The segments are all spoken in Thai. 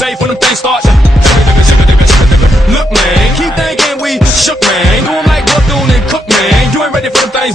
safe when them things start. Look, man, keep thinking we shook, man. Do 'em like Bethune and Cook, man. You ain't ready for them things.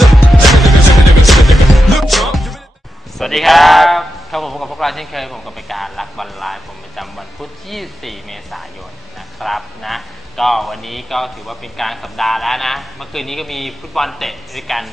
Look, chump. you really- สวัสดีครับครับผมพบกับพวกเราเช่นเคยผมกับรายการรักบอลไลน์ผมประจำวันพุธที่ 4 เมษายนนะครับนะก็วันนี้ก็ถือว่าเป็นกลางสัปดาห์แล้วนะ เมื่อคืนนี้ก็มีฟุตบอลเตะด้วยกัน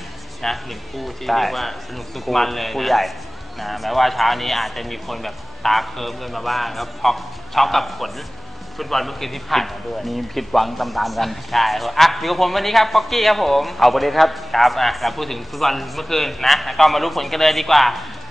นะหนึ่งคู่ที่ใช่ เรียกว่าสนุกสุดมันเลยนะคู่ใหญ่ นะแม้ว่าเช้านี้อาจจะมีคนแบบตาเคิร์มกันมาบ้างครับพอก ช็อกกับผลฟุตบอลเมื่อคืนที่ผ่านมาด้วย มีผิดหวังตามๆกัน ใช่ครับอะอยู่กับผมวันนี้ครับป๊อกกี้ครับผมเอาประเด็นครับ ครับอะเราพูดถึงฟุตบอลเมื่อคืนนะแล้วก็มารู้ผลกันเลยดีกว่า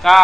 ก็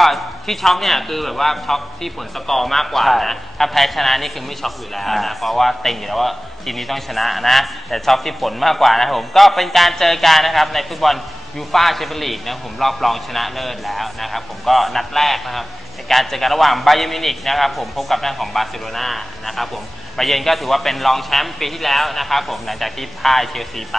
ที่ช็อกเนี่ยคือแบบว่าช็อกที่ผลสกอร์มากกว่าใช่นะ ถ้าแพ้ชนะนี่คือไม่ช็อกอยู่แล้วอ่านะ เพราะว่าเต็งอยู่แล้วว่าทีมนี้ต้องชนะนะ แต่ช็อกที่ผลมากกว่านะครับผม ก็เป็นการเจอกันนะครับในฟุตบอลยูฟ่าแชมเปี้ยนลีกนะผมรอบรองชนะเลิศแล้วนะครับผมก็นัดแรกนะครับใน การเจอกันระหว่างไบเยร์มิวนิกนะครับผมพบกับทางของบาร์เซโลนานะครับผมไบเยร์นก็ถือว่าเป็นรองแชมป์ปีที่แล้วนะครับผมหลังจากที่พ่ายเชลซีไป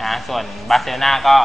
นะส่วนบาร์เซโลนาก็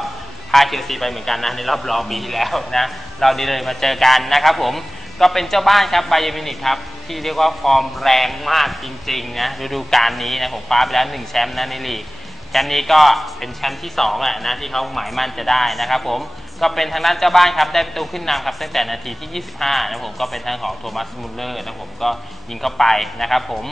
พ่ายเชลซีไปเหมือนกันนะในรอบรองปีที่แล้วนะเราดีเลยมาเจอกันนะครับผมก็เป็นเจ้าบ้านครับไบเยร์มิวนิกครับที่เรียกว่าฟอร์มแรงมากจริงๆนะฤดูกาลนี้นะผมคว้าไปแล้วหนึ่งแชมป์นะในลีกแชมป์นี้ก็เป็นแชมป์ที่สองแหละนะที่เขาหมายมั่นจะได้นะครับผม ก็เป็นทางด้านเจ้าบ้านครับได้ประตูขึ้นนำครับตั้งแต่นาทีที่ 25 นะผมก็เป็นทางของโทมัสมุลเลอร์นะผมก็ยิงเข้าไปนะครับผม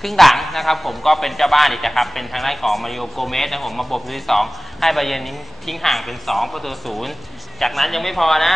ครึ่งหลังนะครับผมก็เป็นเจ้าบ้านอีกนะครับเป็นทางด้านของมาริโอโกเมสนะผมมาบประตูที่2ให้บาเยนทิ้งห่างเป็น 2 ประตูศูนย์จากนั้นยังไม่พอนะ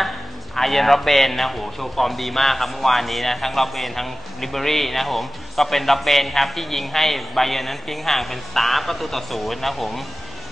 อาเยนโรบเบนนะโหโชว์ฟอร์มดีมากครับเมื่อวานนี้นะทั้งโรบเบนทั้งลิเบอรี่นะผมก็เป็นโรบเบนครับที่ยิงให้บาเยนนั้นทิ้งห่างเป็น 3 ประตูต่อศูนย์นะผม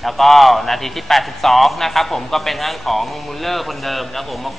แล้วก็นาทีที่ 82 นะครับผมก็เป็นทางของมุลเลอร์คนเดิมนะครับผมมา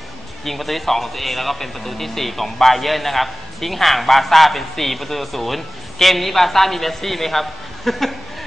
ยิงประตูที่ 2 ของตัวเอง แล้วก็เป็นประตูทีสี่4 ของบาเยิร์นนะครับทิ้งห่างบาร์ซ่าเป็น 4 ประตูต่อศูนย์เกมนี้บาร์ซ่ามีเมสซี่ไหมครับ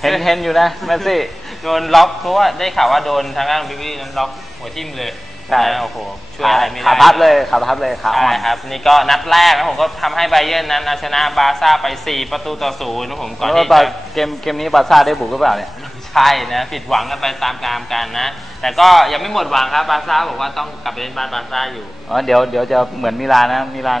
เห็นเห็นอยู่นะแมสซี่โดนล็อกเพราะว่าได้ข่าวว่าโดนทางด้านบิวบี้นั้นล็อกหัวทิ่มเลยใช่นะโอ้โหช่วยอะไรไม่ได้ขาพับเลยขาพับเลยขาอ่อใช่นครับนี่ก็นัดแรกนะผมก็ทำให้ไบเยิร์นนั้นเอาชนะบาร์ซ่าไป 4 ประตูต่อศูนย์นะผมก่อนแล้วที่ตอนจะเกมเกมนี้บาร์ซ่าได้บุกหรือเปล่าเนี่ย ใช่นะผิดหวังกันไปตามกามกันนะ แต่ก็ยังไม่หมดหวังครับบาร์ซ่าบอกว่าต้องกลับไปเล่นบ้านบาร์ซ่าอยู่อ๋อเดี๋ยวเดี๋ยวจะเหมือนมิลานนะมิลาน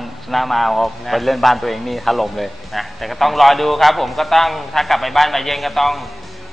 ชนะมาพอนะ ไปเล่นบ้านตัวเองนี่ถล่มเลย นะแต่ก็ต้องรอดูครับ ผมก็ต้องถ้ากลับไปบ้านบาเยิร์นก็ต้อง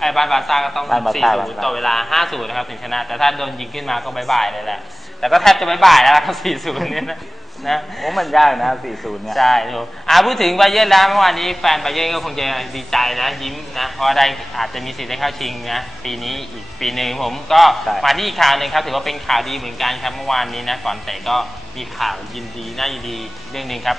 ไอ้บ้านบาร์ซ่าก็ต้องบ้านบาร์4ซ่า0ต่อเวลา 5 0 นะครับถึงชนะ แต่ถ้าโดนยิงขึ้นมาก็บายบายเลยแหละแต่ก็แทบจะบายบายแล้วครับ 4 0 เนี่ยนะ นะโอ้มันยากนะ 4-0 เนี่ย ใช่ถูกอ่าพูดถึงบาเยิร์นแล้วเมื่อวานนี้แฟนบาเยิร์นก็คงจะดีใจนะ ยิ้มนะ เพราะว่าได้อาจจะมีสิทธิ์ได้เข้าชิงนะ ปีนี้อีกปีหนึ่งผมก็ใช่ มาที่อีกข่าวหนึ่งครับ ถือว่าเป็นข่าวดีเหมือนกันครับเมื่อวานนี้นะ ก่อนเตะก็มีข่าวยินดีน่ายินดีเรื่องหนึ่งครับ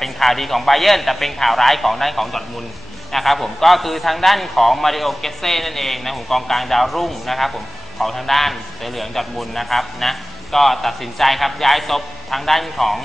เป็นข่าวดีของบาเยิร์นแต่เป็นข่าวร้ายของด้านของดอร์ทมุนด์นะครับผมก็คือทางด้านของมาริโอเกเซ่นั่นเองนะผมกองกลางดาวรุ่งนะครับผมของทางด้านเสือเหลืองดอร์ทมุนด์นะครับนะก็ตัดสินใจครับย้ายซบทางด้านของ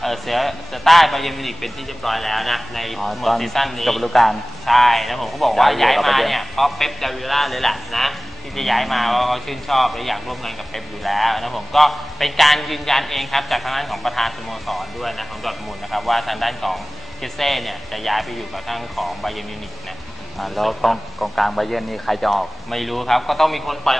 เอ่อเสือเสือใต้บาเยิร์นมิวนิกเป็นที่เรียบร้อยแล้วนะในอ๋อหมตดอนซีซั่นนี้ จบฤดูกาล ใช่แล้วผมก็บอกว่าย้าย้ายยอยู่กับมาประเทศเนี่ยเพราะเป๊ปดาวิล่าเลยแหละนะที่จะย้ายมาเพราะเขาชื่นชอบและอยากร่วมงานกับเป๊ปอยู่แล้วนะผมก็เป็นการยืนยันเองครับจากทางด้านของประธานสโมสรด้วยนะของดอร์ทมุนด์นะครับว่าทางด้านของเกเซ่เนี่ยจะย้ายไปอยู่กับทางของไบเยร์นมิวนิกนะ อ่าแล้วกองกองกลางบาเยิร์นนี่ใครจะออกไม่รู้ครับก็ต้องมีคนปล่อย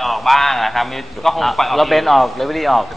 ออกบ้างนะครับมีก็คงปล่อยออกแล้วเบนออกเลเวอรี่ออกค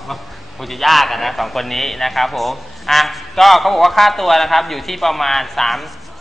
งจะยากอะนะสองคนนี้นะครับผมอะก็เขาบอกว่าค่าตัวนะครับอยู่ที่ประมาณ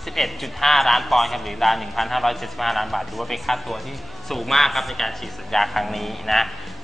31.5 ล้านปอนด์ครับหรือราว1,575 ล้านบาทถือว่าเป็นค่าตัวที่สูงมากครับในการฉีดสัญญาครั้งนี้นะ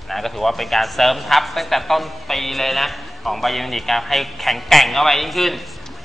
นะก็ถือว่าเป็นการเสริมทัพตั้งแต่ต้นปีเลยนะ ของไบเยร์นมิวนิกครับให้แข็งแกร่งเข้าไปยิ่งขึ้น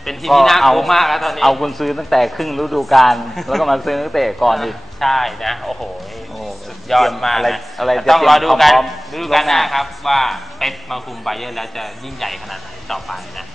เป็นทีมที่น่ากลัวมากแล้วตอนนี้เอาคุณซื้อตั้งแต่ครึ่งฤดูกาลแล้วก็มาซื้อตั้งแต่ก่อนอีกใช่นะโอ้โหโอ้โหสุดยอดมากอะไรนะอะไรแต่ต้องจะเตรียมรอดูกันความพร้อมฤดูกาลหน้าล่วงหน้าครับ ว่าเป๊ปมาคุมไบเยร์นแล้วจะยิ่งใหญ่ขนาดไหนต่อไปนะ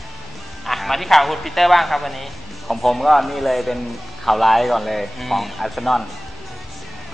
อะมาที่ข่าวคุณปีเตอร์บ้างครับวันนี้ ของผมก็นี่เลยเป็นข่าวร้ายก่อนเลยอืมของอาร์เซนอล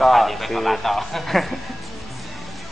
ก็อะเดี๋ยวไปคือข่าวร้ายต่อ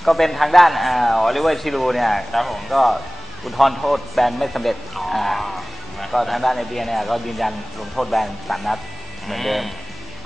ก็เป็นทางด้านอ่าออลิเวอร์ชิรูเนี่ยครับผมก็อุทธรณ์โทษแบนไม่สำเร็จอ๋ออ่า ก็ทางด้านเอเบียเนี่ยก็ยืนยันลงโทษแบนสามนัดเหมือนเดิม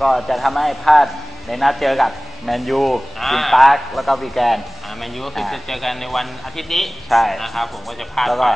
ก็จะทำให้พลาดในนัดเจอกับแมนยูอ่ากินปาร์คแล้วก็วีแกน อ่าแมนยูก็คืออ่าจะเจอกันในวันอาทิตย์นี้ใช่นะครับผมก็จะพลาดแล้วก็ไป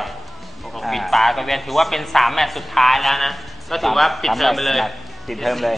พวกของอ่า ปิดฟ้าก็เวียนถือว่าเป็นสามแมตช์สุดท้ายแล้วนะ ก็ถือว่าปิดเทอมไปเลยสาแตช์ปิดเทอมเลย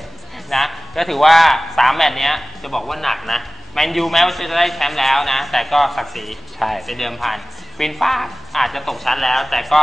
นะก็ถือว่าสามแมตช์เนี้ยจะบอกว่าหนักนะแมนยูแม้ว่าจะได้แชมป์แล้วนะ แต่ก็ศักดิ์ศรีใช่ เป็นเดิมพันฟินฟ้าอาจจะตกชั้นแล้ว แต่ก็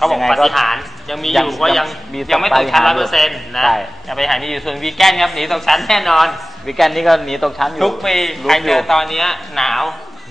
เขาบอกยังไงปก็ฏิหารย์ยังมีอยู่ยังว่ายังมียังไม่ตกชั้นปร้อยฏิเปอหารย์ร์เซ็นต์นะใช่อย่าไปหามีอยู่ส่วนวีแกนครับหนีตกชั้นแน่นอนวิกแกนนี่ก็หนีตกชั้นอยู่ทุกปีลุ้ใครนเจอตอนเนี้ยหนาว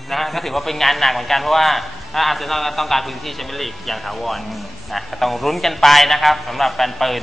นะฮะก็ถือว่าเป็นงานหนักเหมือนกันเพราะว่าถ้าอาร์เซนอลก็ต้องการพื้นที่แชมเปี้ยนลีกอย่างถาวรอืมนะก็ต้องรุ้นกันไปนะครับสำหรับแฟนปืน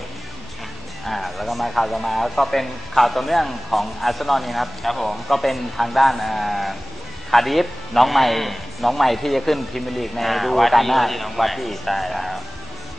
อ่าแล้วก็มาข่าวต่อมาก็เป็นข่าวต่อเนื่องของอาร์เซนอลนี่ครับครับผมก็เป็นทางด้านอ่า คาร์ดิฟน้องใหม่อืมน้องใหม่ที่จะขึ้นพรีเมียร์ลีกในอ่ฤดูกาลหน้าที่น้องวัวัดดที่ที่ใช่แล้ว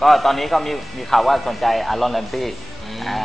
ก็ตอนนี้ก็มีมีข่าวว่าสนใจอารอนแลมซี่อืมอ่า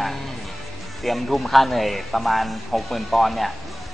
เตรียมทุ่มค่าเหนื่อยประมาณ 60,000ปอนด์เนี่ย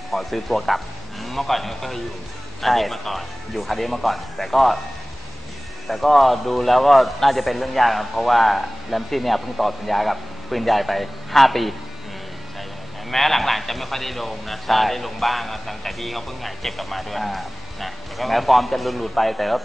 ขอซื้อตัวกลับอืมเมื่อก่อนก็เคยอยู่ใช่อาดีตมาก่อน อยู่คาร์ดิฟมาก่อน แต่ก็ แต่ก็ดูแล้วก็น่าจะเป็นเรื่องยากครับเพราะว่าแลมซี่เนี่ยเพิ่งต่อสัญญากับปืนใหญ่ไป 5 ปีอืมใช่ใช่ใช่ แม้หลังๆจะไม่ค่อยได้ลงนะใช่ ได้ลงบ้างครับหลังจากที่เขาเพิ่งหายเจ็บกลับมาด้วยอ่านะแต่ก็แม้ฟอร์มจะหลุดๆไปแต่ก็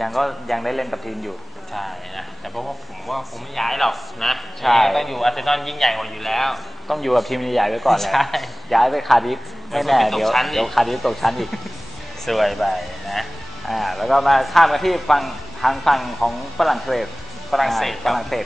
ยังก็ยังได้เล่นกับทีมอยู่ ใช่นะแต่เพราะว่าผมว่าคงไม่ย้ายหรอกนะใช่ ยังไงก็อยู่อาร์เซนอลยิ่งใหญ่กว่าอยู่แล้ว ต้องอยู่กับทีมใหญ่ๆไว้ก่อนเลยใช่ย้ายไปคาร์ดิฟไม่แน่เดี๋เดี๋ยยววไปตกชั้นอีก เดี๋ยวคาร์ดิฟตกชั้นอีก สวยไปนะอ่าแล้วก็มาข้ามมาที่ฝั่งทางฝั่งของฝรั่งเศสฝรั่งเศสอ่าฝรั่งเศส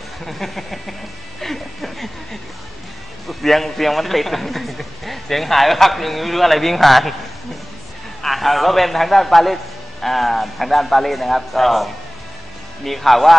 เสียงเสียงมันติด เสียงหายไปพักหนึ่งไม่รู้อะไรวิ่งผ่านอะอ่าก็เป็นทางด้านปารีสอ่าทางด้านปารีสนะครับครัก็บผมมีข่าวว่า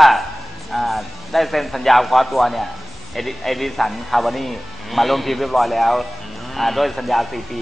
อ่าได้เซ็นสัญญาคว้าตัวเนี่ยเอดิเอดิสันคาวานี่มาร่วมทีมเรียบร้อยแล้วอืมอ่าด้วยสัญญา 4 ปี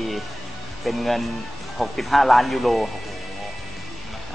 เป็นเงิน 65 ล้านยูโรโอ้โห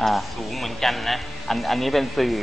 อ่าสูงเหมือนกันนะ อันอันนี้เป็นสื่อ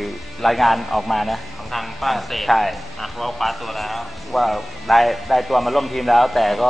รายงานออกมานะของ ทางฝรั่งเศสใช่ อะว่าคว้าตัวแล้วว่าได้ได้ตัวมาร่วมทีมแล้ว แต่ก็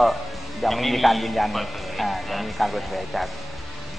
ยังยังไม่ไม่มีมีการยืนยันเปิดเผยอ่านะยังไม่มีการเปิดเผยจาก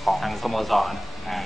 ของทางสโมสรอ่า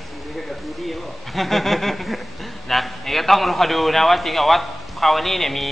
นะนี่ก็ต้องรอดูนะว่าจริงกับว่าคาวานี่เนี่ยมี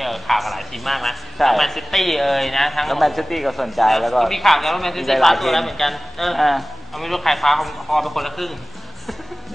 เอ่อข่าวกับหลายทีมมากนะใช่ ทั้งแมนซิตี้เอ่ยนะทั้งแล้วแมนซิตี้ก็สนใจแล้วก็ มีข่าวกันว่าแมนซิตี้คว้าตัวแล้วเหมือนกันเอออ่า เอาไม่รู้ใครคว้าคอเป็นคนละครึ่ง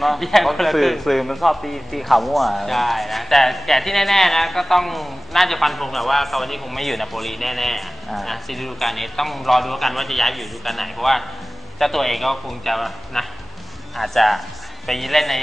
เนาะแยกเพราะคนละคสื่อรึ่ง สื่อมันชอบตีตีข่าวมั่ว ใช่นะแต่แต่ที่แน่ๆนะก็ต้องน่าจะฟันธงแหละว่าคาวานี่คงไม่อยู่นาโปลีแน่ๆอ่านนะซีรีส์ฤดูกาลนี้ต้องรอดูกันว่าจะย้ายไปอยู่ฤดูกาลไหนเพราะว่าเจ้าตัวเองก็คงจะนะอาจจะไปเล่นใน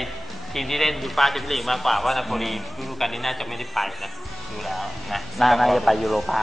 ทีมที่เล่นยูฟ่าแชมเปี้ยนลีกมากกว่าว่านาโปลีฤดูกาลนี้น่าจะไม่ได้ไปนะดูแล้วนะน่าน่าจะไปยูโรปา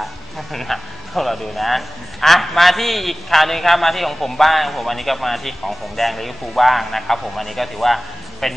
นะ ต้องรอดูนะอะมาที่อีกข่าวหนึ่งครับมาที่ของผมบ้างผมอันนี้ก็มาที่ของหงแดงลิเวอร์พูลบ้างนะครับผมอันนี้ก็ถือว่าเป็น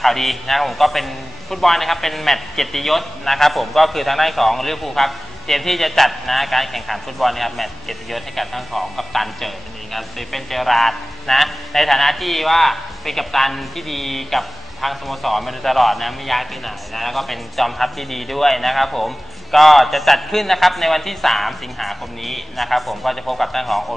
ข่าวดีนะครับผมก็เป็นฟุตบอลนะครับเป็นแมตช์เกียรติยศนะครับผมก็คือทางด้านของลิเวอร์พูลครับเตรียมที่จะจัดนะการแข่งขันฟุตบอลนะครับแมตช์เกียรติยศให้กับทั้งของกัปตันเจิดนั่นเองครับสตีเฟนเจอราร์ดนะในฐานะที่ว่าเป็นกัปตันที่ดีกับทางสโมสรมาโดยตลอดนะไม่ย้ายไปไหนนะแล้วก็เป็นจอมทัพที่ดีด้วยนะครับผม ก็จะจัดขึ้นนะครับในวันที่ 3 สิงหาคมนี้นะครับ ผมก็จะพบกับทางของโอ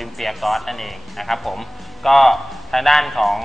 ลิมเปียกอสนั่นเองนะครับ ผมก็ทางด้านของ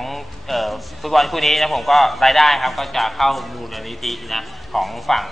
เอ่อฟุตบอลคู่นี้นะผมก็รายได้ครับก็จะเข้ามูลนิธินะของฝั่ง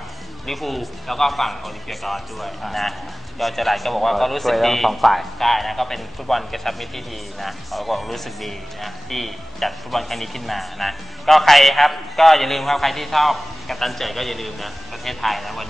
ลิเวอร์พูลแล้วก็ฝั่งโอลิมเปียกอสด้วยนะก็จะรายก็บอกว่าก็รู้สึกช่วยทั้ดีงสองฝ่ายใช่นะก็เป็นฟุตบอลกระชับมิตรที่ดีนะเขาก็บอกรู้สึกดีนะที่จัดฟุตบอลครั้งนี้ขึ้นมานะก็ใครครับก็อย่าลืมครับใครที่ชอบกัปตันเจิดก็อย่าลืมนะประเทศไทยนะวัน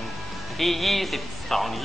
ที่ 22 หรือ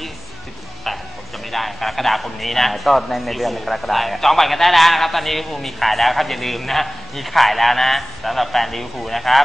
28 ผมจะไม่ได้กรกฎาคมนี้นะอ่าก็ในในเดือนกรกฎาคมจองบัตรกันได้แล้วนะครับ ตอนนี้ลิเวอร์พูลมีขายแล้วครับอย่าลืมนะ มีขายแล้วนะสำหรับแฟนลิเวอร์พูลนะครับ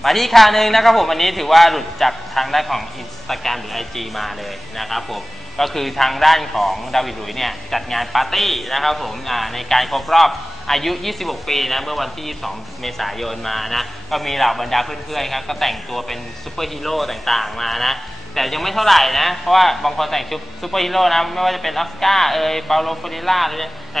มาที่ข่าวหนึ่งนะครับผมวันนี้ถือว่าหลุดจากทางด้านของอินสตาแกรมหรือ IG มาเลยนะครับผมก็คือทางด้านของดาวิดหลุยส์เนี่ยจัดงานปาร์ตี้นะครับผมอ่าในการครบรอบ อายุ 26 ปีนะ เมื่อวันที่22เมษายนมานะ ก็มีเหล่าบรรดาเพื่อนๆครับ ก็แต่งตัวเป็นซูเปอร์ฮีโร่ต่างๆมานะ แต่ยังไม่เท่าไหร่นะ เพราะว่าบางคนแต่งชุดซูเปอร์ฮีโร่นะ ไม่ว่าจะเป็นออสการ์เอยเปาโลฟอริล่าเลยแต่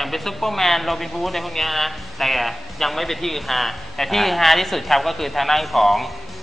งเป็นซูเปอร์แมน โรบินฮูดอะไรพวกเนี้ยนะ แต่ยังไม่เป็นที่ฮือฮา แต่ที่ฮือฮาที่สุดครับก็คือทางด้านของ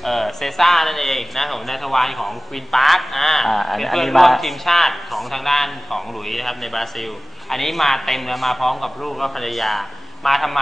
เออเซซ่านั่นเองนะของนายทวารของควีนพาร์คอ่าอ่าอันเป็นอันเพื่อนนี้ร่วมมาทีมชาติของทางด้านของหลุยส์นะครับในบราซิล อันนี้มาเต็มเลยมาพร้อมกับลูกและภรรยา มาทำไม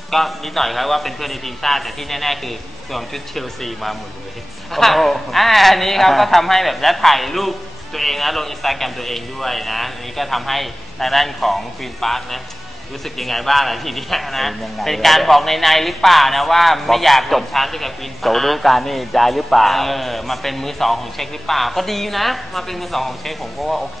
ก็นิดหน่อยครับว่าเป็นเพื่อนในทีมชาติแต่ที่แน่ๆคือสวมชุดเชลซีมาหมดเลยโอ้โหอ่าอันนี้ครับก็ทำให้แบบและถ่ายรูปตัวเองนะลงอินสตาแกรมตัวเองด้วยนะอันนี้ก็ทำให้ทางด้านของควีนพาร์คนะรู้สึกยังไงบ้างอะทีเนี้ยนะเป็นยังไงเป็นการบอกในในๆหรือเปล่านะว่าบอไม่กอยากจจบบชั้นด้วยกับควีนพาโจร์คดูการนี่ย้ายหรือเปล่าเออมาเป็นมือสองของเช็คหรือเปล่า ก็ดีนะ มาเป็นมือสองของเช็คผมก็ว่าโอเค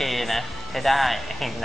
นะใช้ได้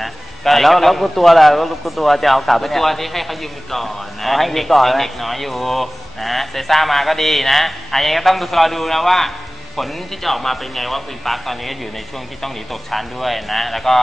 นะก็ แล้วก็ต้แล้อวงกูตัวล่ะแล้วกูตัวจะเอากลับไปตัวเนี่ย ตัวที่ให้เขายืมไปก่อนนะอ๋อให้ยืมก่อนยังนะ เด็กน้อยอยู่นะเซซ่ามาก็ดีนะอะยังไงก็ต้องดูรอดูนะว่า ผลที่จะออกมาเป็นไงว่าควีนปาร์คตอนนี้ก็อยู่ในช่วงที่ต้องหนีตกชั้นด้วยนะ แล้วก็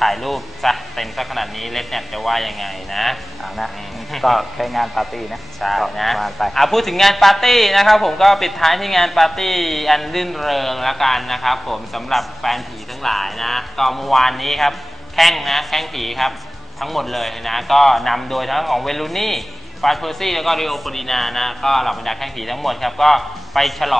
ถ่ายรูปซะเต็มซะขนาดนี้เลดเน็ตจะว่ายังไงนะ เอานะ อืม ก็แค่งานปาร์ตี้นะใช่ก็นะมาไปอะพูดถึงงานปาร์ตี้นะครับผมก็ปิดท้ายที่งานปาร์ตี้อันรื่นเริงแล้วกันนะครับผมสำหรับแฟนผีทั้งหลายนะก็เมื่อวานนี้ครับ แข่งนะแข่งผีครับ ทั้งหมดเลยนะ ก็นำโดยทั้งของเวลูนี่ฟาสเพอร์ซี่ แล้วก็ริโอโปลินานะ ก็เหล่าบรรดาแข่งผีทั้งหมดครับ ก็ไปฉล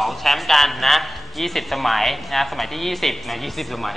องแชมป์กันนะ 20 สมัยนะ สมัยที่ 20นะ20 สมัย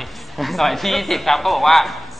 สมัยที่ 20 ครับ ก็บอกว่า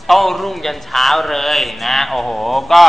โต้รุ่งยันเช้าเลยนะ โอ้โห ก็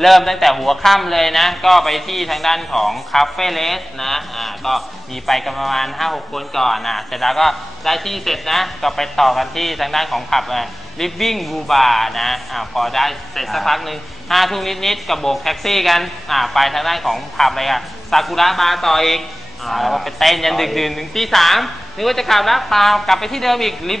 เริ่มตั้งแต่หัวค่ำเลยนะ ก็ไปที่ทางด้านของคาเฟ่เลสนะ อ่า ก็มีไปกันประมาณ 5-6 คนก่อนนะเสร็จแล้วก็ได้ที่เสร็จนะ ก็ไปต่อกันที่ทางด้านของผับลิฟ วิ่งบูบานะอ่าพอได้เสร็จสักพักหนึ่งห้าทุ่มนิดๆกับโบกแท็กซี่กันอ่าไปทางด้านของผับอะไรอะซากุระบาร์ต่ออีกอ่าแล้วก็ไปเต้นยันดึกดื่นถึงตีสามนึกว่าจะกลับแล้วเปล่ากลับไปที่เดิมอีกลิฟ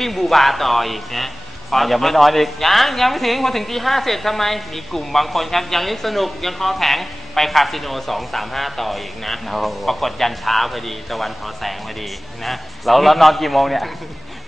วิ่งบูบาต่ออีกนะพอยังไม่นอนอีกยังยังไม่ถึงพอถึงที่ห้าเสร็จทำไม มีกลุ่มบางคนครับ ยังนึกสนุกยังคอแข็งไปคาสิโนสองสามห้าต่ออีกนะโอ้โหปรากฏยันเช้าพอดีตะวันทอแสงพอดีนะ แล้วแล้วนอนกี่โมงเนี่ย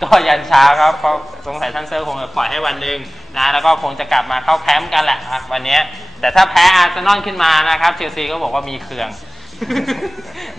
ก็ยันเช้าครับเพราะสงสัยท่านเซอร์คงจะปล่อยให้วันหนึ่งนะแล้วก็คงจะกลับมาเข้าแคมป์กันแหละครับวันนี้ แต่ถ้าแพ้อาร์เซนอลขึ้นมานะครับเชลซีก็บอกว่ามีเครื่อง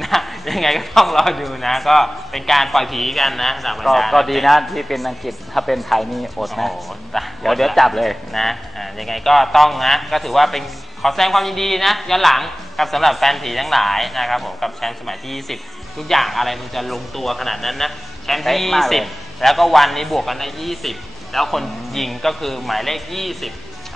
นะยังไงก็ต้องรอดูนะ ก็เป็นการปล่อยผีกันนะจากบรรก็ดาก็ดีนะที่เป็นอังกฤษถ้าเป็นไทยนี่อดโอ้นะโหตะเดี๋ยวเดี๋ยวจับเลยนะอ่ายังไงก็ต้องนะ ก็ถือว่าเป็นขอแสดงความยินดีนะย้อนหลังครับสำหรับแฟนผีทั้งหลายนะครับผมกับแชมป์สมัยที่ 20 ทุกอย่างอะไรมันจะลงตัวขนาดนั้นนะแชมป์ที่เป๊ะมากเลย20 แล้วก็วันนี้บวกกันได้20 แล้วคนยิงก็คือหมายเลข 20โ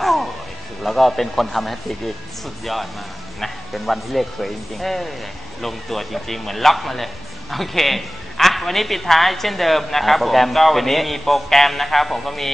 อ้ยสุดแล้วก็เป็นคนทำแฮตติกอีก สุดยอดมากนะ เป็นวันที่เลขสวยจริงเอ้ยลงตัวจริงๆ เหมือนล็อกมาเลย โอเค อะ วันนี้ปิดท้ายเช่นเดิมนะครับอะโปผรแกรมมก็วันนี้คืนนี้ มีโปรแกรมนะครับ ผมก็มี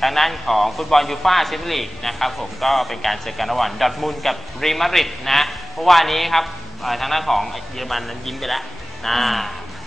ทางด้านของฟุตบอลยูฟ่าแชมเปี้ยนลีกนะครับผมก็เป็นการเจอกันระหว่างดอร์ทมุนด์กับรีมาดริดนะเมื่อวานนี้ครับเอ่อทางด้านของเยอรมันนั้นยิ้มไปแล้วนะ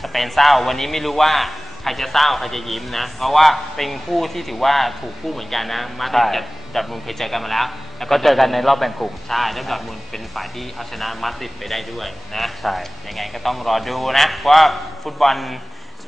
สเปนเศร้าวันนี้ไม่รู้ว่า ใครจะเศร้าใครจะยิ้มนะ เพราะว่าเป็นคู่ที่ถือว่าถูกคู่เหมือนกันนะ มาดริดกับดอร์ทมุนด์เคยเจอกันมาแล้วแล้วๆก็เจอกันในรอบแบ่งกลุ่มใช่แล้วดอร์ทมุนด์เป็นฝ่ายที่เอาชนะมาดริดไปได้ด้วยนะใช่ยังไงก็ต้องรอดูนะว่าฟุตบอล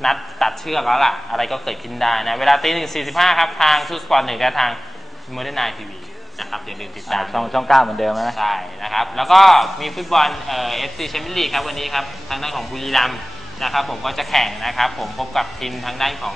นัดตัดเชือกแล้วล่ะ อะไรก็เกิดขึ้นได้นะ เวลาตีหนึ่งสี่สิบห้าครับ ทางทูสปอร์ตหนึ่งและทางโมเดิร์นไนทีวีนะครับอย่าลืมติดตามช่องช่องเก้าเหมือนเดิมนะใช่นะครับ แล้วก็มีฟุตบอลเอ่อฟซีแชมเปี้ยนลีกครับวันนี้ครับ ทางด้านของบุรีรัมย์ นะครับผมก็จะแข่งนะครับ ผมพบกับทีมทางด้านของ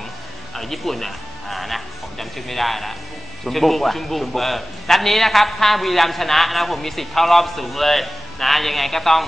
เอ่อญี่ปุ่นอะอ่านะผมจำชื่อไม่ได้ละชุนบุกว่ะชุนบุกชุนบุก เออนัดนี้นะครับถ้าบุรีรัมย์ชนะนะผมมีสิทธิ์เข้ารอบสูงเลยนะยังไงก็ต้อง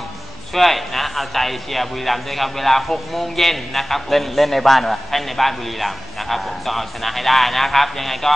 ช่วยนะเอาใจเชียร์บุรีรัมย์ด้วยครับเวลา6โมงเย็นนะครับผม เล่นเล่นในบ้านวะเล่นในบ้านบุรีรัมย์นะครับผมต้องเอาชนะให้ได้นะครับ ยังไงก็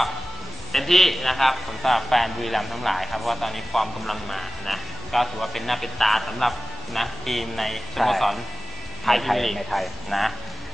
เต็มที่นะครับผมสำหรับแฟนบุรีรัมย์ทั้งหลายครับเพราะว่าตอนนี้ฟอร์มกำลังมานะก็ถือว่าเป็นหน้าเป็นตาสำหรับนะทีมในสโมสร ไทยพไทรียเมียร์ลีกในไทยนะ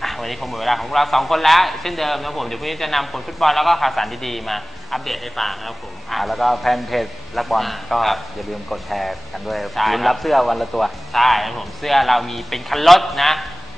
อะวันนี้คงหมดเวลาของเราสองคนแล้วเช่นเดิมนะครับผมเดี๋ยวพรุ่งนี้จะนำผลฟุตบอลแล้วก็ข่าวสารดีๆมาอัปเดตให้ฟังนะครับผมอะอ่าแล้วก็แฟนเพจรักบอลอ่าก็ครับอย่าลืมกดแชร์กันด้วยใช่ลุ้นครัรับบเสื้อวันละตัว ใช่ครับผมเสื้อเรามีเป็นคันรถนะ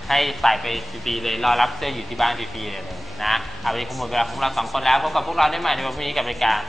ให้ใส่ไปฟรีๆเลยรอรับเสื้ออยู่ที่บ้านฟรีๆเลยนะเอาวันนี้คงหมดเวลาของเราสองคนแล้วพบกับพวกเราได้ใหม่ในวันพรุ่งนี้กับรายการ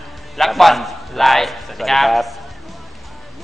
รักบอลไลฟ์สวัสดีครับ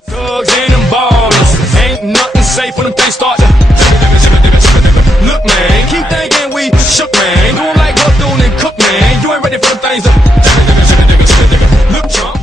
Thugs and them ballers. Ain't nothing safe when them things start to. Look, man, keep thinking we shook, man. Doing like Bethune and Cook, man. You ain't ready for things. Look, Trump.